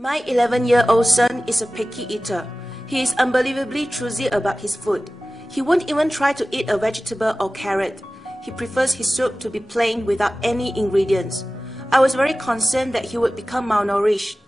My 11 year old son is a picky eater. He is unbelievably choosy about his food. He won't even try to eat a vegetable or carrot. He prefers his soup to be plain without any ingredients. I was very concerned that he would become malnourished.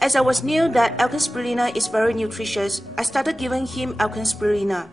As I was knew that Elken Spirulina is very nutritious, I started giving him Elken Spirulina.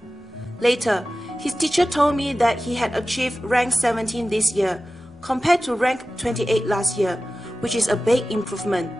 Later, his teacher told me that he had achieved rank 17 this year, compared to rank 28 last year, which is a big improvement.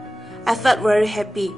I felt very happy.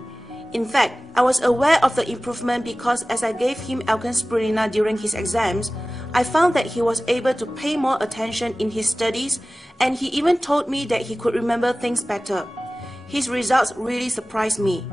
In fact, I was aware of the improvement because as I gave him Elken Spirulina during his exams, I found that he was able to pay more attention in his studies and he even told me that he could remember things better. His results really surprised me.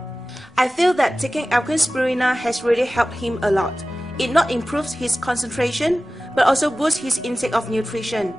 I feel that taking Elken Spirulina has really helped him a lot. It not improves his concentration, but also boosts his intake of nutrition.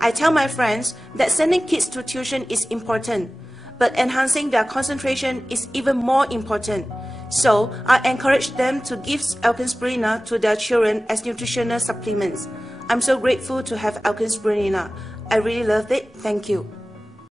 I tell my friends that sending kids to tuition is important, but enhancing their concentration is even more important. So, I encourage them to give Elken Spirulina to their children as nutritional supplements. I'm so grateful to have Elken Spirulina. I really loved it. Thank you.